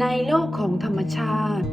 ในโลกของธรรมชาติ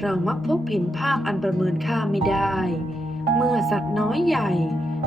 เรามักพบเห็นภาพอันประเมินค่าไม่ได้ เมื่อสัตว์น้อยใหญ่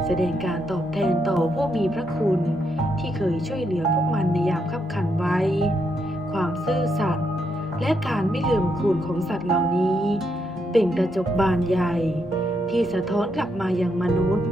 แสดงการตอบแทนต่อผู้มีพระคุณ ที่เคยช่วยเหลือพวกมันในยามขับขันไว้ ความซื่อสัตย์และการไม่ลืมคุณของสัตว์เหล่านี้ เป็นกระจกบานใหญ่ ที่สะท้อนกลับมายังมนุษย์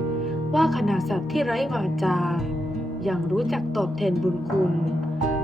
ว่าขณะสัตว์ที่ไร้วาจายังรู้จักตอบแทนบุญคุณ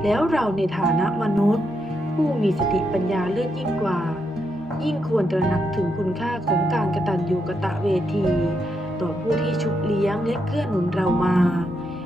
แล้วเราในฐานะมนุษย์ ผู้มีสติปัญญาเลิศยิ่งกว่า ยิ่งควรตระหนักถึงคุณค่าของการกระตัญญูกตะเวที ต่อผู้ที่ชุบเลี้ยงและเกื้อหนุนเรามา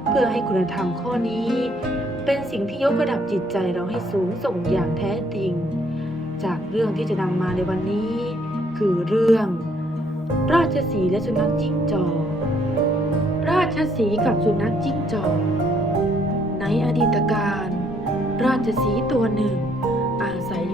เพื่อให้คุณธรรมข้อนี้ เป็นสิ่งที่ยกระดับจิตใจเราให้สูงส่งอย่างแท้จริง จากเรื่องที่จะนำมาในวันนี้ คือเรื่อง ราชสีและสุนัขจิ้งจอกราชสีกับสุนัขจิ้งจอกในอดีตการ ราชสีตัวหนึ่ง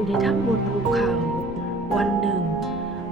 ในถ้ำบนภูเขา วันหนึ่ง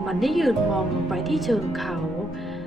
มันได้ยืนมองลงไปที่เชิงเขา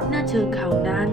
หน้าเชิงเขานั้น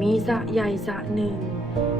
มีสระใหญ่สระหนึ่ง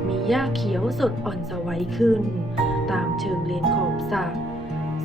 มีหญ้าเขียวสดอ่อนสวัยขึ้น ตามเชิงเลนขอบสระ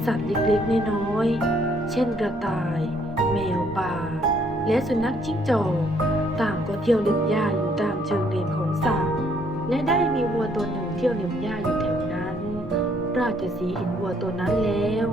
สัตว์เล็กๆน้อยๆเช่นกระต่าย แมวป่า และสุนัขจิ้งจอกต่างก็เที่ยวเล็มหญ้าอยู่ตามเชิงเลนของสระและได้มีวัวตัวหนึ่งเที่ยวเล็มหญ้าอยู่แถว ราชสีห์เห็นวัวตัวนั้นแล้ว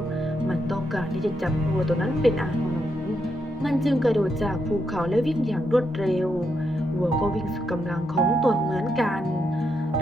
มันต้องการที่จะจับวัวตัวนั้นเป็นอาหาร มันจึงกระโดดจากภูเขาและวิ่งอย่างรวดเร็ว วัวก็วิ่งสุดกำลังของตนเหมือนกัน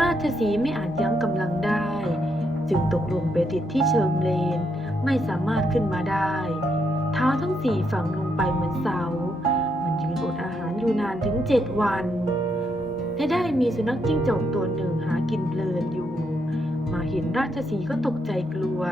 ราชสีห์ไม่อาจยั้งกำลังได้ จึงตกลงไปติดที่เชิงเลน ไม่สามารถขึ้นมาได้ เท้าทั้งสี่ฝังลงไปเหมือนเสา มันยืนอดอาหารอยู่นานถึงเจ็ดวันและได้มีสุนัขจิ้งจอกตัวหนึ่งหากินเพลินอยู่ เห็นราชสีก็ตกใจกลัว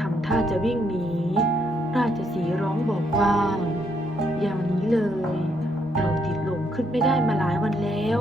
ทำท่าจะวิ่งหนี ราชสีร้องบอกว่า อย่างนี้เลย เราติดลมขึ้นไม่ได้มาหลายวันแล้ว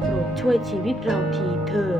โปรดช่วยชีวิตเราทีเถอะ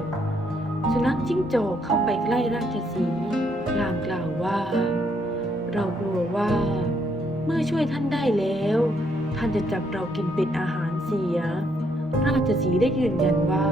สุนัขจิ้งจอกเข้าไปใกล้ราชสีลางกล่าวว่า เรากลัวว่า เมื่อช่วยท่านได้แล้ว ท่านจะจับเรากินเป็นอาหารเสีย ราชสีได้ยืนยันว่า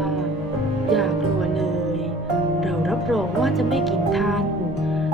อย่ากลัวเลย รารับรองว่าจะไม่กินท่าน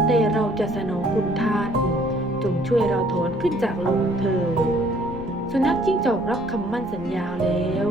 แต่เราจะสนองคุณท่าน จงช่วยเราถอนขึ้นจากลมเถิดสุนัขจิ้งจอกรับคำมั่นสัญญาแล้ว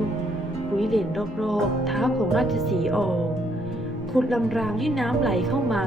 คุยเหรียญรอบๆเท้าของราชสีออก ขุดลำรางให้น้ำไหลเข้ามา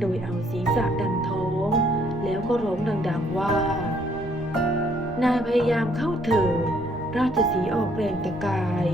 โดยเอาศีรษะดันท้อง แล้วก็ร้องดังๆว่า นายพยายามเข้าเถิดราชสีออกแรงตะกาย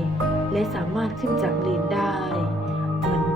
และสามารถขึ้นจากเลนได้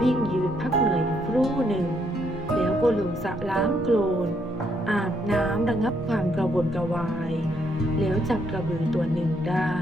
วิ่งยืนพักเหนื่อยครู่หนึ่ง แล้วก็ลงสระล้างโคลน อาบน้ำระงับความกระวนกระวาย แล้วจับกระบือตัวหนึ่งได้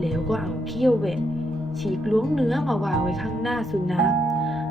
แล้วก็เอาเขี้ยวแหวะ ฉีกล้วงเนื้อมาวางไว้ข้างหน้าสุนัข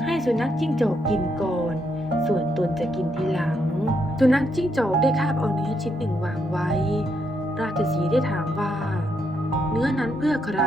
ให้สุนัขจิ้งจอกกินก่อน ส่วนตนจะกินทีหลัง สุนัขจิ้งจอกได้คาบเอาเนื้อชิ้นหนึ่งวางไว้ ราชสีได้ถามว่า เนื้อนั้นเพื่อใคร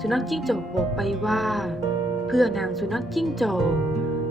สุนัขจิ้งจอกบอกไปว่า เพื่อนางสุนัขจิ้งจอ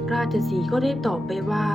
กราชสีก็ได้ตอบไปว่า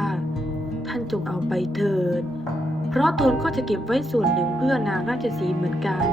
ท่านจงเอาไปเถิด เพราะตนก็จะเก็บไว้ส่วนหนึ่งเพื่อนางราชสีเหมือนกัน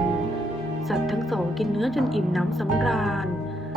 สัตว์ทั้งสองกินเนื้อจนอิ่มน้ำสำราญ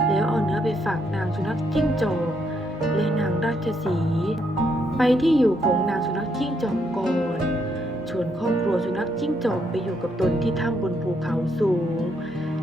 แล้วเอาเนื้อไปฝากนางสุนัขจิ้งจอกและนางราชสี ไปที่อยู่ของนางสุนัขจิ้งจอกก่อนชวนครอบครัวสุนัขจิ้งจอกไปอยู่กับตนที่ถ้ำบนภูเขาสูง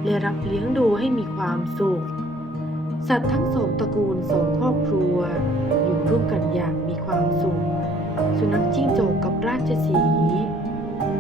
และรับเลี้ยงดูให้มีความสุข สัตว์ทั้งสองตระกูลสองครอบครัว อยู่ร่วมกันอย่างมีความสุข สุนัขจิ้งจอกกับราชสี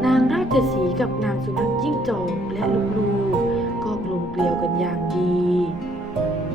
นางราชสีกับนางสุนัขจิ้งจอกและลูกๆก็กลมเกลียวกันอย่างดี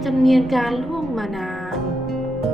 จำเนียนการล่วงมานาน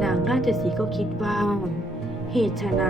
นางราชสีก็คิดว่า เหตุไฉน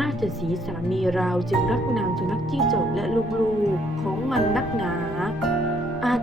ราชสีสามีเราจึงรักนางสุนัขจิ้งจอกและลูกๆของมันนักหนา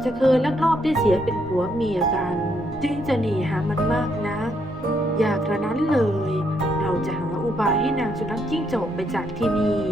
จะเคยลักลอบได้เสียเป็นผัวเมียกัน จึงจะหนีหามันมากนัก อยากระนั้นเลย เราจะหาอุบายให้นางสุนัขจิ้งจอกไปจากที่นี่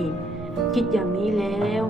คิดอย่างนี้แล้ว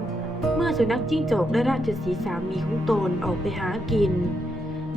เมื่อสุนัขจิ้งจอกและราชสีสามีของตนออกไปหากิน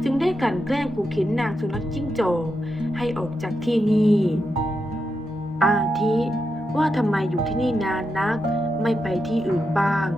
จึงได้กลั่นแกล้งขู่เข็นนางสุนัขจิ้งจอกให้ออกจากที่นี่ อาทิว่าทำไมอยู่ที่นี่นานนัก ไม่ไปที่อื่นบ้าง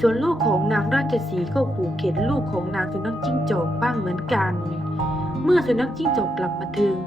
ส่วนลูกของนางราชสีก็ขู่เข็นลูกของนางสุนัขจิ้งจอกบ้างเหมือนกัน เมื่อสุนัขจิ้งจอกกลับมาถึง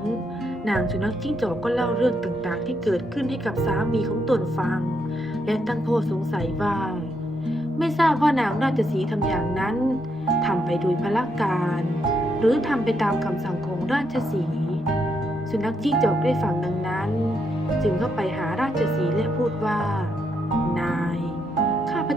นางสุนัขจิ้งจอกก็เล่าเรื่องต่างๆ ที่เกิดขึ้นให้กับสามีของตนฟัง และตั้งข้อสงสัยว่า ไม่ทราบว่านางราชสีทำอย่างนั้นทำไปโดยพละการ หรือทำไปตามคำสั่งของราชสีสุนัขจิ้งจอกได้ฟังดังนั้น จึงเข้าไปหาราชสีและพูดว่านายข้าพ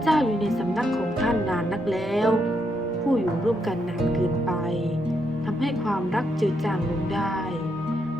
เจ้าอยู่ในสำนักของท่านนานนักแล้ว ผู้อยู่ร่วมกันนานเกินไปทำให้ความรักจืดจางลงได้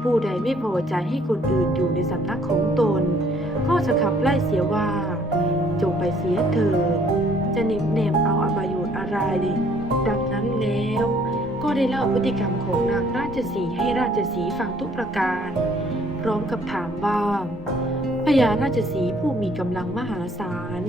ผู้ใดไม่พอใจให้คนอื่นอยู่ในสำนักของตน ก็จะขับไล่เสียว่า จงไปเสียเถิดจะเน็บเนมเอาประโยชน์อะไรดิดังนั้นแล้วก็ได้เล่าพฤติกรรมของนางราชสีให้ราชสีฟังทุกประการ พร้อมกับถามว่า ญาราชสีผู้มีกำลังมหาศาล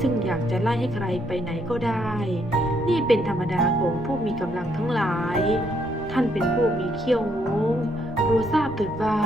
ซึ่งอยากจะไล่ให้ใครไปไหนก็ได้ นี่เป็นธรรมดาของผู้มีกำลังทั้งหลาย ท่านเป็นผู้มีเขี้ยวงงโปรดทราบเถิดว่า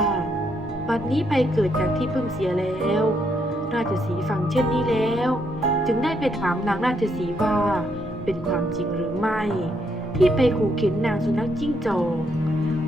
บัดนี้ไปเกิดจากที่เพิ่งเสียแล้ว ราชสีฟังเช่นนี้แล้ว จึงได้ไปถามนางราชสีว่าเป็นความจริงหรือไม่ ที่ไปขู่เข็นนางสุนัขจิ้งจอก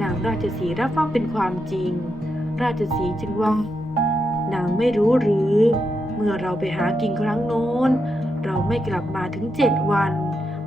นางราชสีรับว่าเป็นความจริง ราชสีจึงว่า นางไม่รู้หรือ เมื่อเราไปหากินครั้งโน้น เราไม่กลับมาถึงเจ็ดวัน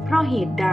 เพราะเหตุใด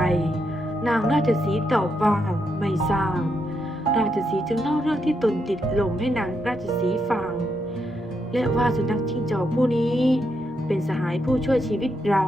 นางราชสีห์ตอบว่าไม่ทราบ ราชสีห์จึงเล่าเรื่องที่ตนติดลมให้นางราชสีห์ฟัง และว่าสุนัขจิ้งจอกผู้นี้ เป็นสหายผู้ช่วยชีวิตเรา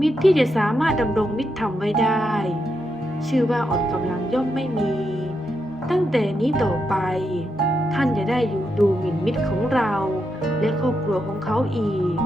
มิตรที่จะสามารถดำรงมิตรธรรมไว้ได้ ชื่อว่าอ่อนกำลังย่อมไม่มี ตั้งแต่นี้ต่อไป ท่านจะได้อยู่ดูหมิ่นมิตรของเรา และครอบครัวของเขาอีก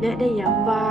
และได้ย้ำว่า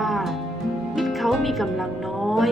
มิตรเขามีกำลังน้อย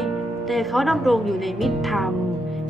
แต่เขาดำรงอยู่ในมิตรธรรม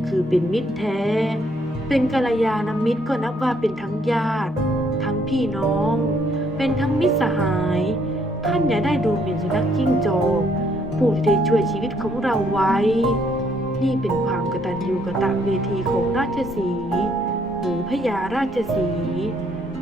คือเป็นมิตรแท้ เป็นกัลยาณมิตรก็นับว่าเป็นทั้งญาติ ทั้งพี่น้อง เป็นทั้งมิตรสหาย ท่านอย่าได้ดูหมิ่นสุนัขจิ้งจอกผู้ที่ได้ช่วยชีวิตของเราไว้ นี่เป็นความกตัญญูกตเวทีของราชสีห์ หรือพญาราชสี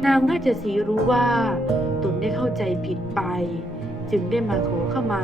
นางราชสีรู้ว่าตนได้เข้าใจผิดไป จึงได้มาขอเข้ามา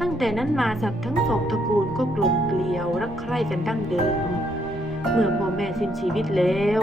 ตั้งแต่นั้นมาสัตว์ทั้งสองตระกูลก็กลมเกลียวรักใคร่กันดั้งเดิม เมื่อพ่อแม่สิ้นชีวิตแล้ว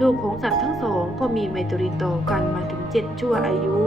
ลูกของสัตว์ทั้งสองก็มีไมตรีต่อกันมาถึงเจ็ดชั่วอายุ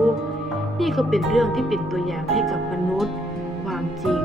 นี่ก็เป็นเรื่องที่เป็นตัวอย่างให้กับมนุษย์ ความจริง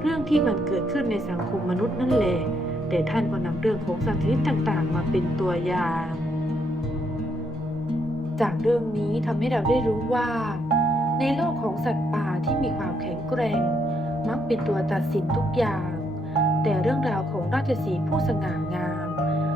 เรื่องที่มันเกิดขึ้นในสังคมมนุษย์นั่นแหละ แต่ท่านก็นำเรื่องของสัตว์ชนิดต่างๆ มาเป็นตัวอย่าง จากเรื่องนี้ทำให้เราได้รู้ว่า ในโลกของสัตว์ป่าที่มีความแข็งแกร่ง มักเป็นตัวตัดสินทุกอย่าง แต่เรื่องราวของราชสีผู้สง่างาม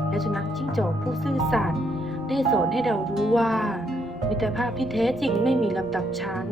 และสุนัขจิ้งจอกผู้ซื่อสัตย์ได้สอนให้เรารู้ว่ามิตรภาพที่แท้จริงไม่มีลำดับชั้น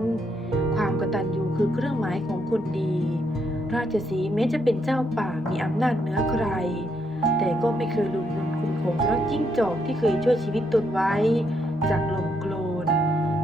ความกตัญญูคือเครื่องหมายของคนดี ราชสีแม้จะเป็นเจ้าป่ามีอำนาจเหนือใคร แต่ก็ไม่เคยลืมบุญคุณของสุนัขจิ้งจอกที่เคยช่วยชีวิตตนไว้ จากลมโกลน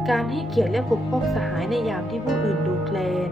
การให้เกียรติและปกป้องสหายในยามที่ผู้อื่นดูแคลน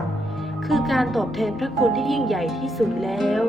คือการตอบแทนพระคุณที่ยิ่งใหญ่ที่สุดแล้ว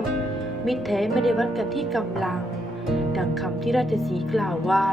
มิตรแท้ไม่ได้วัดกันที่กำลัง ดังคำที่ราชสีกล่าวว่า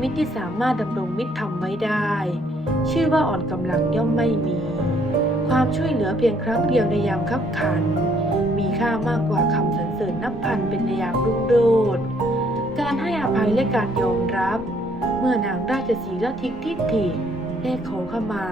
มิตรที่สามารถดำรงมิตรธรรมไว้ได้ ชื่อว่าอ่อนกำลังย่อมไม่มี ความช่วยเหลือเพียงครั้งเดียวในยามคับขัน มีค่ามากกว่าคำสรรเสริญนับพันเป็นในยามรุ่งโรจน์การให้อภัยและการยอมรับ เมื่อนางราชสีละทิกทิฏฐิและขอขมา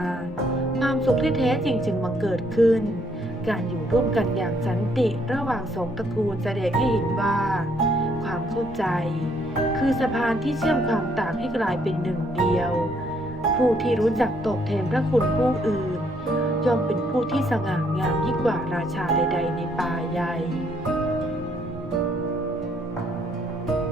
ความสุขที่แท้จริงจึงมาเกิดขึ้น การอยู่ร่วมกันอย่างสันติระหว่างสองตระกูลแสดงให้เห็นว่า ความเข้าใจ คือสะพานที่เชื่อมความต่างให้กลายเป็นหนึ่งเดียว ผู้ที่รู้จักตอบแทนพระคุณผู้อื่น ย่อมเป็นผู้ที่สง่างามยิ่งกว่าราชาใด ๆ ในป่าใหญ่